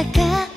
だか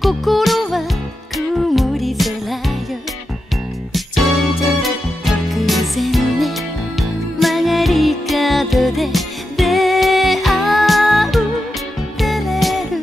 心は曇り空よ。偶然ね曲がり角で出会う照れる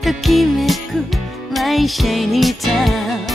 ときめく My shiny town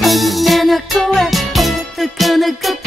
女の子は男の子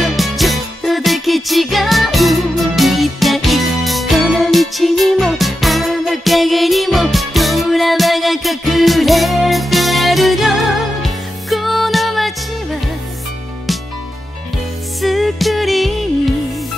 スクリーン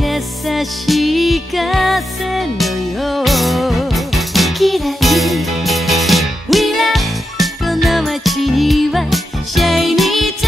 優しい風のよう。嫌い We love この街にはシャイニータ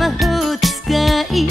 ウン魔法使い。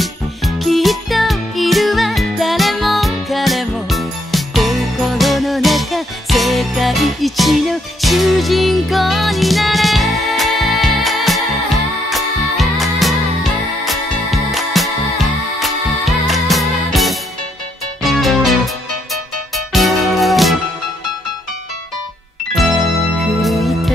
きっといるわ。誰も彼も。心の中世界一の主人公。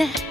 Yeah.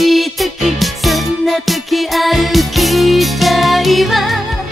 しい時そんな時歩きたいわ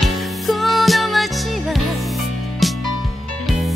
この街は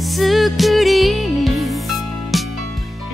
スクリーン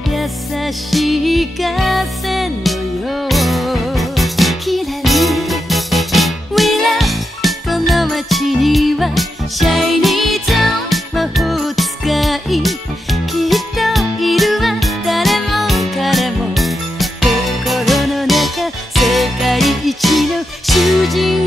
優しい風のよう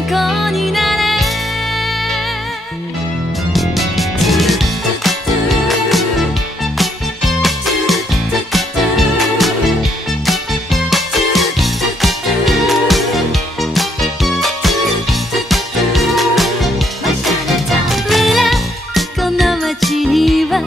康になれ。この街には